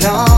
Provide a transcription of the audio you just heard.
listen.